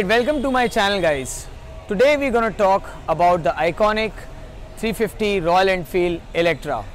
Alright, welcome to my channel guys. Today we're going to talk about the iconic 350 Royal Enfield Electra.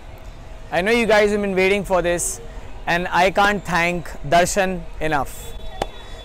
I know you guys have been waiting for this and I can't thank Darshan enough.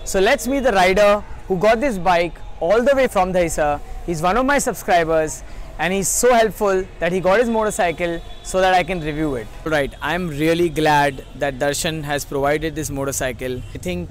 So let's meet the rider who got this bike all the way from Dahisar. He's one of my subscribers and he's so helpful that he got his motorcycle so that I can review it. Right, I'm really glad that Darshan has provided this motorcycle. I think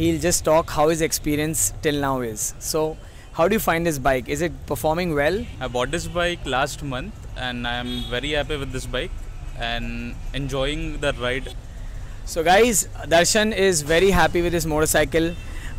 he'll just talk how his experience till now is. So, how do you find this bike? Is it performing well? I bought this bike last month and I am very happy with this bike and enjoying the ride. So, guys, Darshan is very happy with his motorcycle.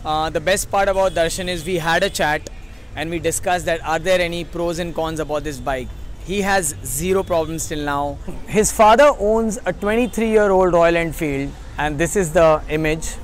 Uh, the best part about Darshan is we had a chat and we discussed that are there any pros and cons about this bike. He has zero problems till now. His father owns a 23 year old Royal Enfield and this is the image.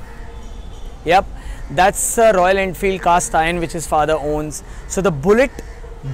Yep, that's a Royal Enfield cast iron which his father owns. So the bullet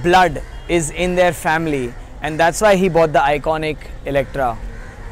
blood is in their family and that's why he bought the iconic Electra.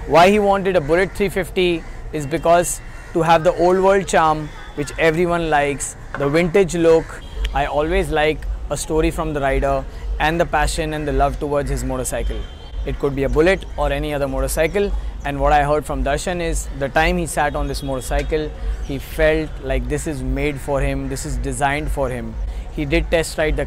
Why he wanted a Bullet 350 is because to have the old world charm which everyone likes, the vintage look. I always like a story from the rider and the passion and the love towards his motorcycle. It could be a Bullet or any other motorcycle. And what I heard from Darshan is the time he sat on this motorcycle, he felt like this is made for him, this is designed for him. He did test ride the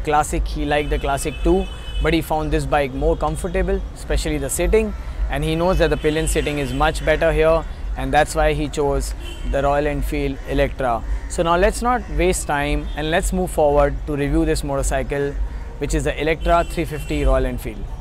Classic, he liked the Classic too, but he found this bike more comfortable, especially the sitting. And he knows that the pillion sitting is much better here and that's why he chose the Royal Enfield Electra. So now let's not waste time and let's move forward to review this motorcycle which is the Electra 350 Royal Enfield.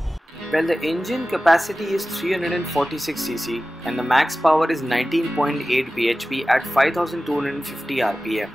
Well, the engine capacity is 346cc and the max power is 19.8 bhp at 5250 rpm.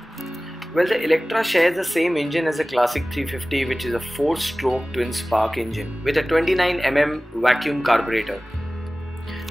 Well, the Electra shares the same engine as the classic 350 which is a 4-stroke twin spark engine with a 29mm vacuum carburetor.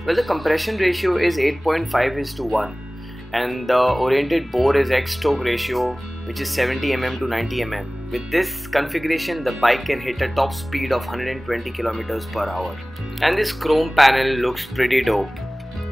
Well, the compression ratio is 8.5 is to 1 and the oriented bore is X-stroke ratio which is 70 mm to 90 mm. With this configuration the bike can hit a top speed of 120 km per hour. And this chrome panel looks pretty dope.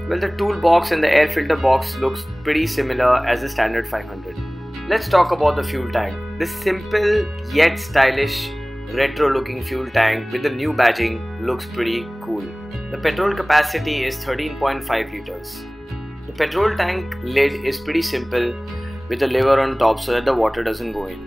Well the toolbox and the air filter box looks pretty similar as the standard 500. Let's talk about the fuel tank. This simple yet stylish retro looking fuel tank with the new badging looks pretty cool. The petrol capacity is 13.5 liters. Petrol tank lid is pretty simple with a lever on top so that the water doesn't go in.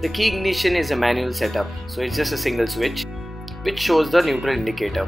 The key ignition is a manual setup so it's just a single switch which shows the neutral indicator.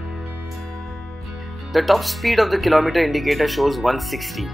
The top speed of the kilometer indicator shows 160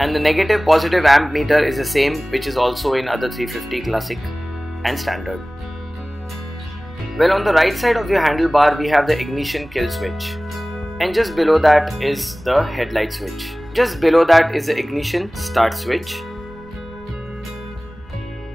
and the negative positive amp meter is the same which is also in other 350 classic and standard. Well on the right side of your handlebar we have the ignition kill switch and just below that is the headlight switch. Just below that is the ignition start switch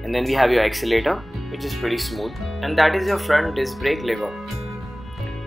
and then we have your accelerator which is pretty smooth and that is your front disc brake lever.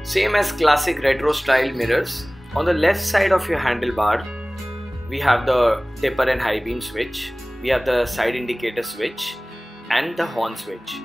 Same as classic retro style mirrors. On the left side of your handlebar we have the taper and high beam switch, we have the side indicator switch and the horn switch.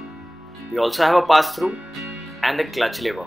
We also have a pass through and the clutch lever.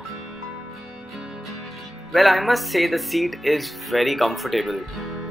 Well, I must say the seat is very comfortable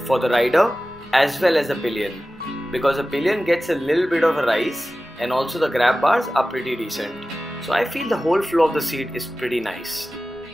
for the rider as well as the pillion because the pillion gets a little bit of a rise and also the grab bars are pretty decent. So I feel the whole flow of the seat is pretty nice.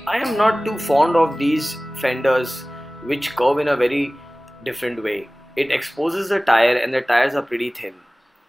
I am not too fond of these fenders which curve in a very different way. It exposes the tire and the tires are pretty thin.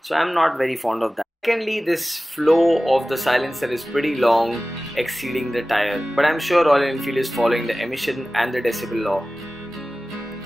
So I'm not very fond of that. Secondly, this flow of the silencer is pretty long, exceeding the tire. But I'm sure Royal Enfield is following the emission and the decibel law.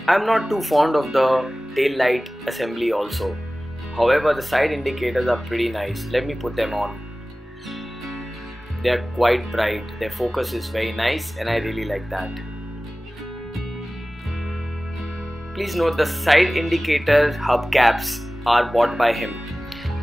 I'm not too fond of the tail light assembly also. However, the side indicators are pretty nice. Let me put them on. They are quite bright. Their focus is very nice and I really like that. Please note the side indicator hubcaps are bought by him.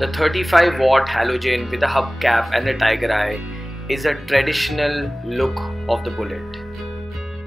The 35 watt halogen with a hubcap and a tiger eye is a traditional look of the Bullet.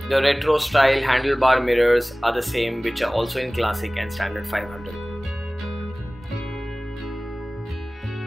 The retro style handlebar mirrors are the same which are also in classic and standard 500.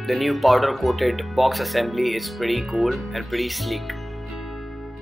The new powder coated box assembly is pretty cool and pretty sleek.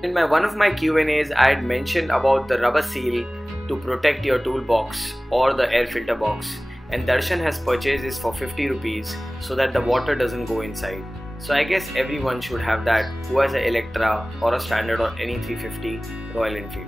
In my one of my Q&As I had mentioned about the rubber seal to protect your toolbox or the air filter box and Darshan has purchased this for 50 rupees so that the water doesn't go inside. So I guess everyone should have that who has a Electra or a standard or any 350 Royal Enfield.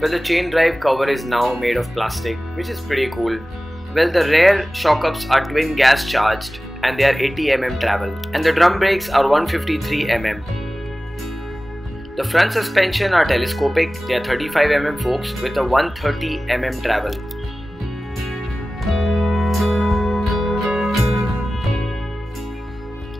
Well, the chain drive cover is now made of plastic, which is pretty cool. Well, the rear shock ups are twin gas charged and they are 80 mm travel, and the drum brakes are 153 mm. The front suspension are telescopic, they are 35 mm forks with a 130 mm travel.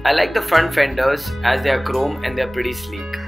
I like the front fenders as they are chrome and they are pretty sleek.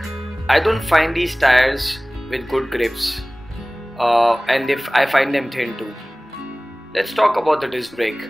I don't find these tires with good grips uh, and if I find them thin too. Let's talk about the disc brake.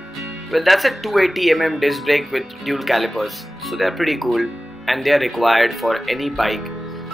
Well, that's a 280mm disc brake with dual calipers, so they're pretty cool and they are required for any bike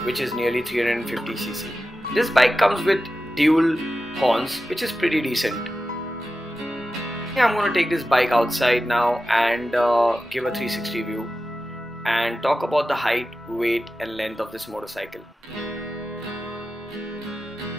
which is nearly 350cc. This bike comes with dual horns, which is pretty decent. Yeah, I'm gonna take this bike outside now and uh, give a 360 view and talk about the height, weight, and length of this motorcycle.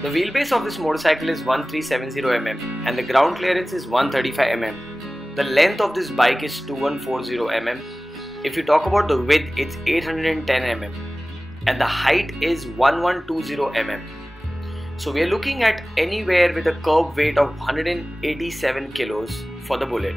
The wheelbase of this motorcycle is 1370 mm and the ground clearance is 135 mm. The length of this bike is 2140 mm. If you talk about the width, it's 810 mm and the height is 1120 mm. So we are looking at anywhere with a curb weight of 187 kilos for the bullet.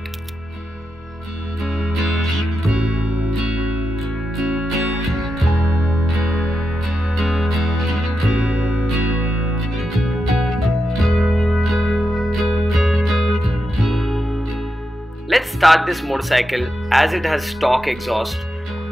Let's start this motorcycle as it has stock exhaust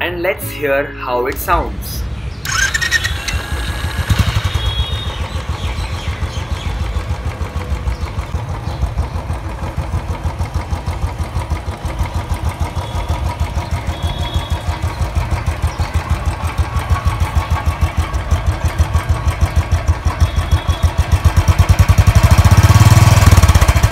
and let's hear how it sounds.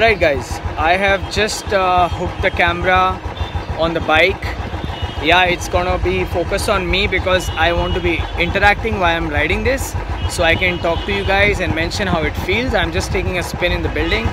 Alright guys, I have just uh, hooked the camera on the bike. Yeah, it's gonna be focused on me because I want to be interacting while I'm riding this so I can talk to you guys and mention how it feels. I'm just taking a spin in the building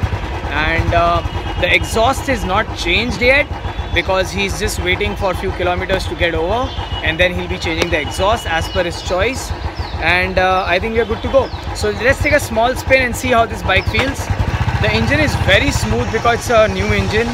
and uh, the exhaust is not changed yet because he's just waiting for a few kilometers to get over and then he'll be changing the exhaust as per his choice and uh, I think we're good to go. So let's take a small spin and see how this bike feels. The engine is very smooth because it's a new engine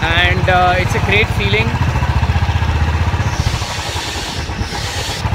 and uh, it's a great feeling.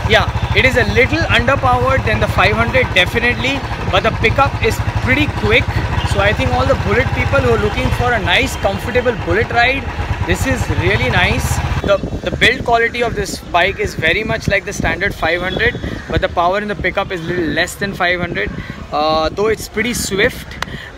Yeah, it is a little underpowered than the 500 definitely, but the pickup is pretty quick. So I think all the bullet people who are looking for a nice comfortable bullet ride, this is really nice. The, the build quality of this bike is very much like the standard 500, but the power in the pickup is little less than 500. Uh, though it's pretty swift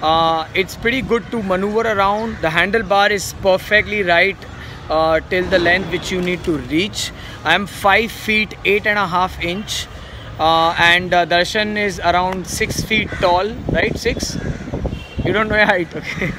uh, it's pretty good to maneuver around. The handlebar is perfectly right uh, till the length which you need to reach. I'm 5 feet 8 and a half inch uh, and uh, Darshan is around 6 feet tall right? 6 you don't know your height okay.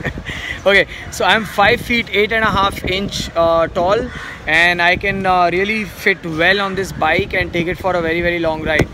Okay so I'm 5 feet 8 and a half inch uh, tall and I can uh, really fit well on this bike and take it for a very very long ride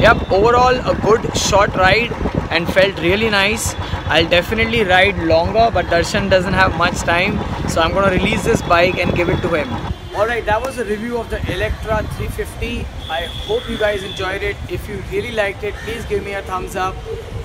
yep overall a good short ride and felt really nice I'll definitely ride longer but Darshan doesn't have much time so I'm gonna release this bike and give it to him Alright, that was a review of the Electra 350. I hope you guys enjoyed it. If you really liked it, please give me a thumbs up.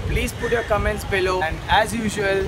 Please put your comments below. And as usual,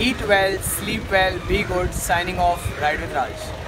eat well, sleep well, be good. Signing off, Ride with Raj.